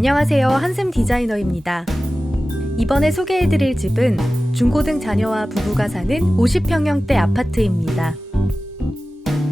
안녕하세요. 한샘 디자이너입니다. 이번에 소개해드릴 집은 중고등 자녀와 부부가 사는 50평형대 아파트입니다.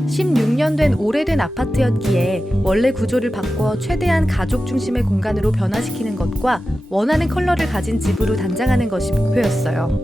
16년 된 오래된 아파트였기에 원래 구조를 바꿔 최대한 가족 중심의 공간으로 변화시키는 것과 원하는 컬러를 가진 집으로 단장하는 것이 목표였어요.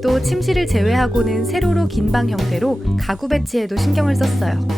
또 침실을 제외하고는 세로로 긴 방 형태로 가구 배치에도 신경을 썼어요.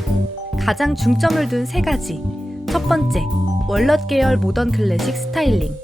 가장 중점을 둔 세 가지. 첫 번째, 월넛 계열 모던 클래식 스타일링.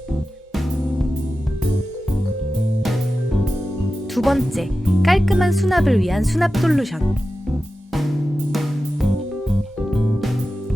두 번째, 깔끔한 수납을 위한 수납 솔루션.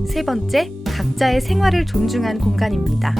세 번째, 각자의 생활을 존중한 공간입니다.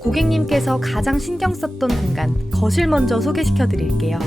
고객님께서 가장 신경 썼던 공간, 거실 먼저 소개시켜 드릴게요.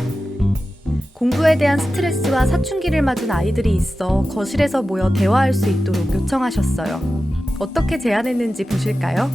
공부에 대한 스트레스와 사춘기를 맞은 아이들이 있어 거실에서 모여 대화할 수 있도록 요청하셨어요. 어떻게 제안했는지 보실까요?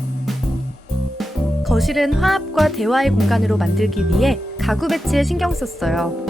거실은 화합과 대화의 공간으로 만들기 위해 가구 배치에 신경 썼어요.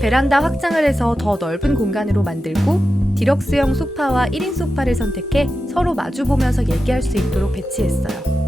베란다 확장을 해서 더 넓은 공간으로 만들고 디럭스형 소파와 1인 소파를 선택해 서로 마주보면서 얘기할 수 있도록 배치했어요.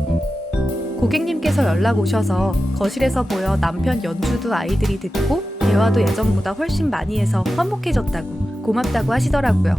고객님께서 연락 오셔서 거실에서 보여 남편 연주도 아이들이 듣고 대화도 예전보다 훨씬 많이 해서 화목해졌다고 고맙다고 하시더라고요.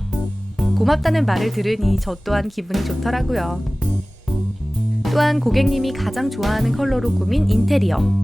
고맙다는 말을 들으니 저 또한 기분이 좋더라고요. 또한 고객님이 가장 좋아하는 컬러로 꾸민 인테리어.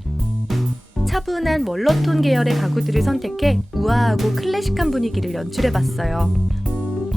차분한 월러톤 계열의 가구들을 선택해 우아하고 클래식한 분위기를 연출해봤어요.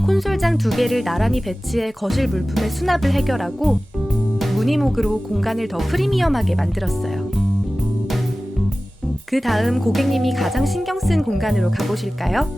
콘솔장 두 개를 나란히 배치해 거실 물품의 수납을 해결하고 무늬목으로 공간을 더 프리미엄하게 만들었어요. 그 다음 고객님이 가장 신경 쓴 공간으로 가보실까요?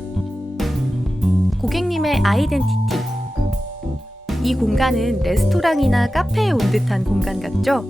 고객님의 아이덴티티. 이 공간은 레스토랑이나 카페에 온 듯한 공간 같죠?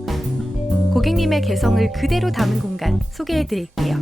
고객님의 개성을 그대로 담은 공간 소개해 드릴게요.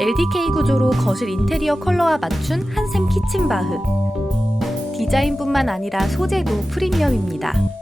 LDK 구조로 거실 인테리어 컬러와 맞춘 한샘 키친 바흐. 디자인뿐만 아니라 소재도 프리미엄입니다.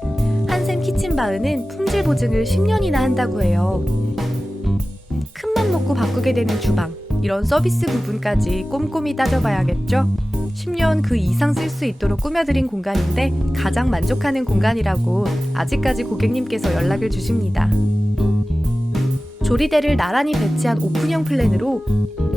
한샘 키친바흐는 품질 보증을 10년이나 한다고 해요. 큰맘 먹고 바꾸게 되는 주방, 이런 서비스 부분까지 꼼꼼히 따져봐야겠죠? 10년 그 이상 쓸 수 있도록 꾸며드린 공간인데 가장 만족하는 공간이라고 아직까지 고객님께서 연락을 주십니다. 조리대를 나란히 배치한 오픈형 플랜으로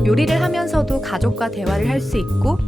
요리를 하면서도 가족과 대화를 할 수 있고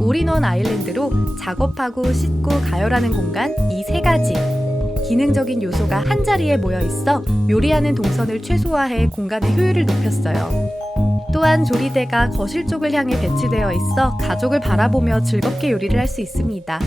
올인원 아일랜드로 작업하고 씻고 가열하는 공간 이 세 가지 기능적인 요소가 한 자리에 모여 있어 요리하는 동선을 최소화해 공간의 효율을 높였어요. 또한 조리대가 거실 쪽을 향해 배치되어 있어 가족을 바라보며 즐겁게 요리를 할 수 있습니다.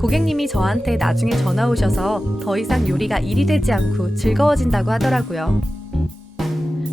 고객님이 저한테 나중에 전화 오셔서 더 이상 요리가 일이 되지 않고 즐거워진다고 하더라고요.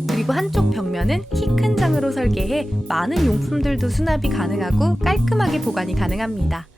그리고 한쪽 벽면은 키 큰 장으로 설계해 많은 용품들도 수납이 가능하고 깔끔하게 보관이 가능합니다.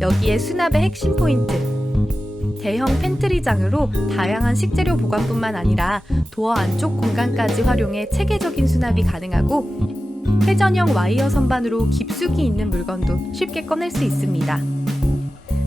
여기에 수납의 핵심 포인트. 대형 팬트리장으로 다양한 식재료 보관뿐만 아니라 도어 안쪽 공간까지 활용해 체계적인 수납이 가능하고 회전형 와이어 선반으로 깊숙이 있는 물건도 쉽게 꺼낼 수 있습니다.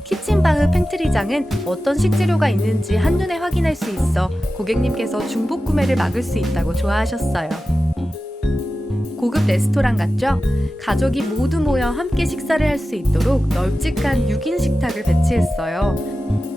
키친바흐 팬트리장은 어떤 식재료가 있는지 한눈에 확인할 수 있어 고객님께서 중복 구매를 막을 수 있다고 좋아하셨어요. 고급 레스토랑 같죠? 가족이 모두 모여 함께 식사를 할 수 있도록 널찍한 6인 식탁을 배치했어요.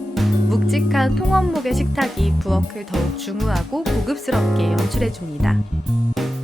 묵직한 통원목의 식탁이 부엌을 더욱 중후하고 고급스럽게 연출해줍니다.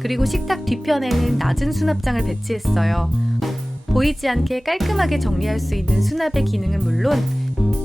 그리고 식탁 뒤편에는 낮은 수납장을 배치했어요. 보이지 않게 깔끔하게 정리할 수 있는 수납의 기능은 물론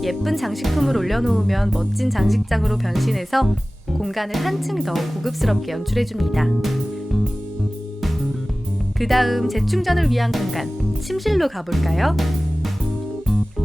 예쁜 장식품을 올려놓으면 멋진 장식장으로 변신해서 공간을 한층 더 고급스럽게 연출해줍니다. 그 다음 재충전을 위한 공간, 침실로 가볼까요?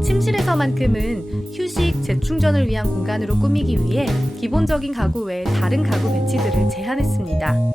침실에서만큼은 휴식, 재충전을 위한 공간으로 꾸미기 위해 기본적인 가구 외에 다른 가구 배치들을 제한했습니다.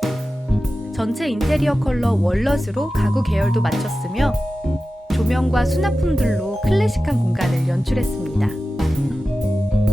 전체 인테리어 컬러 월넛으로 가구 계열도 맞췄으며 조명과 수납품들로 클래식한 공간을 연출했습니다.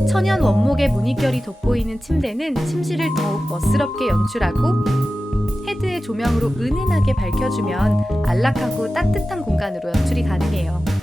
천연 원목의 무늬결이 돋보이는 침대는 침실을 더욱 멋스럽게 연출하고 헤드의 조명으로 은은하게 밝혀주면 안락하고 따뜻한 공간으로 연출이 가능해요.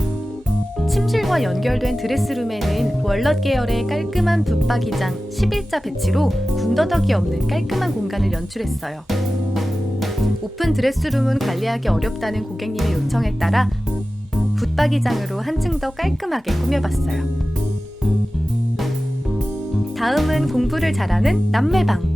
침실과 연결된 드레스룸에는 월넛 계열의 깔끔한 붙박이장 11자 배치로 군더더기 없는 깔끔한 공간을 연출했어요. 오픈 드레스룸은 관리하기 어렵다는 고객님의 요청에 따라 붙박이장으로 한층 더 깔끔하게 꾸며봤어요. 다음은 공부를 잘하는 남매방.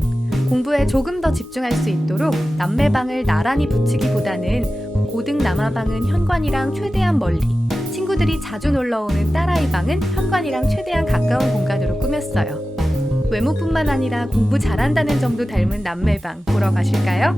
공부에 조금 더 집중할 수 있도록 남매방을 나란히 붙이기보다는 고등 남아방은 현관이랑 최대한 멀리, 친구들이 자주 놀러오는 딸아이 방은 현관이랑 최대한 가까운 공간으로 꾸몄어요. 외모뿐만 아니라 공부 잘한다는 점도 닮은 남매방 보러 가실까요?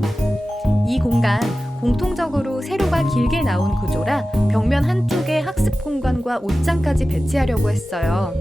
이 공간 공통적으로 세로가 길게 나온 구조라 벽면 한쪽에 학습 공간과 옷장까지 배치하려고 했어요.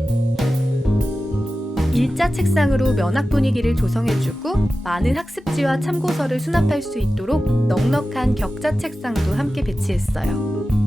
일자 책상으로 면학 분위기를 조성해주고 많은 학습지와 참고서를 수납할 수 있도록 넉넉한 격자 책상도 함께 배치했어요.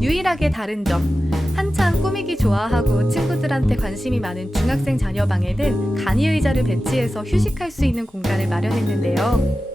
유일하게 다른 점, 한창 꾸미기 좋아하고 친구들한테 관심이 많은 중학생 자녀 방에는 간이 의자를 배치해서 휴식할 수 있는 공간을 마련했는데요.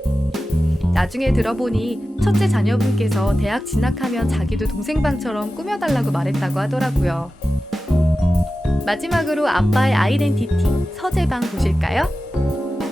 나중에 들어보니 첫째 자녀분께서 대학 진학하면 자기도 동생 방처럼 꾸며달라고 말했다고 하더라고요. 마지막으로 아빠의 아이덴티티 서재방 보실까요?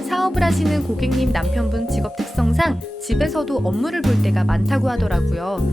사업을 하시는 고객님 남편분 직업 특성상 집에서도 업무를 볼 때가 많다고 하더라고요.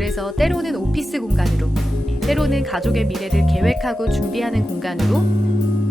그래서 때로는 오피스 공간으로, 때로는 가족의 미래를 계획하고 준비하는 공간으로,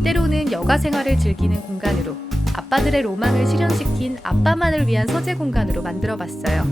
때로는 여가 생활을 즐기는 공간으로, 아빠들의 로망을 실현시킨 아빠만을 위한 서재 공간으로 만들어 봤어요.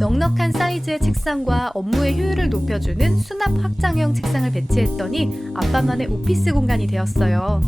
넉넉한 사이즈의 책상과 업무의 효율을 높여주는 수납 확장형 책상을 배치했더니 아빠만의 오피스 공간이 되었어요.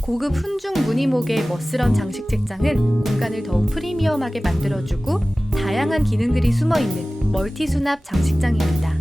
고급 훈중 무늬목의 멋스런 장식 책장은 공간을 더욱 프리미엄하게 만들어주고 다양한 기능들이 숨어 있는 멀티 수납 장식장입니다.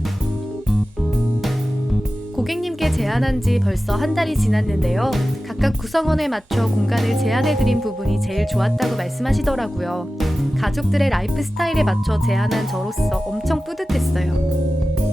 고객님께 제안한 지 벌써 한 달이 지났는데요. 각각 구성원에 맞춰 공간을 제안해드린 부분이 제일 좋았다고 말씀하시더라고요. 가족들의 라이프 스타일에 맞춰 제안한 저로서 엄청 뿌듯했어요.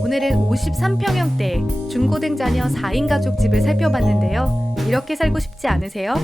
오늘은 53평형대 중고등 자녀 4인 가족 집을 살펴봤는데요. 이렇게 살고 싶지 않으세요?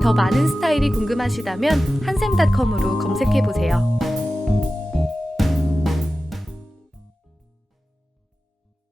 더 많은 스타일이 궁금하시다면 한샘닷컴으로 검색해보세요.